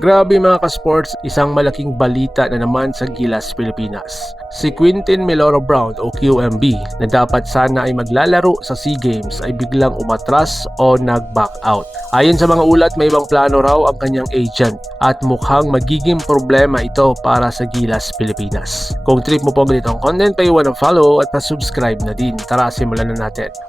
Grabe mga ka-sports, isang malaking balita na naman sa Gilas, Pilipinas. Si Quintin Meloro Brown o QMB na dapat sana ay maglalaro sa SEA Games ay biglang umatras o nag-back out. Ayon sa mga ulat, may ibang plano raw ang kanyang agent at mukhang magiging problema ito para sa Gilas, Pilipinas. Kung trip mo po ganitong content, paiwan ng follow at pa-subscribe na din. Tara, simulan na natin.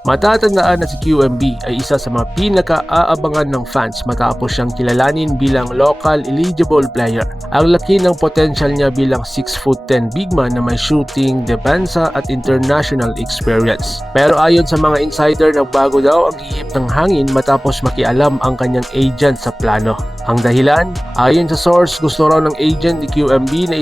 Matatandaan na si QMB ay isa sa mga pinaka-aabangan ng fans matapos siyang kilalanin bilang local eligible player. Ang laki ng potential niya bilang 6'10 big man na may shooting, depensa at international experience. Pero ayon sa mga insider, nagbago daw ang ihip ng hangin matapos makialam ang kanyang agent sa plano. Ang dahilan, ayon sa source, gusto raw ng agent ni QMB na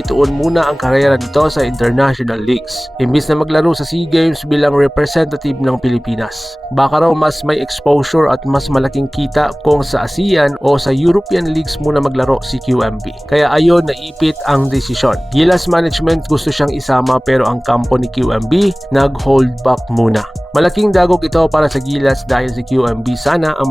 ituon muna ang karera nito sa international leagues. Imbis na maglaro sa SEA Games bilang representative ng Pilipinas. Baka raw mas may exposure at mas malaking kita kung sa ASEAN o sa European leagues muna maglaro si QMB. Kaya ayon naipit ang desisyon. Gilas Management gusto siyang isama pero ang kampo ni QMB nag-hold back muna. Malaking dagok ito para sa Gilas dahil si QMB sana ang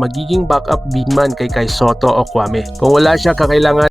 magiging backup big man kay Kai Soto o Kwame. Kung wala siya kakailangan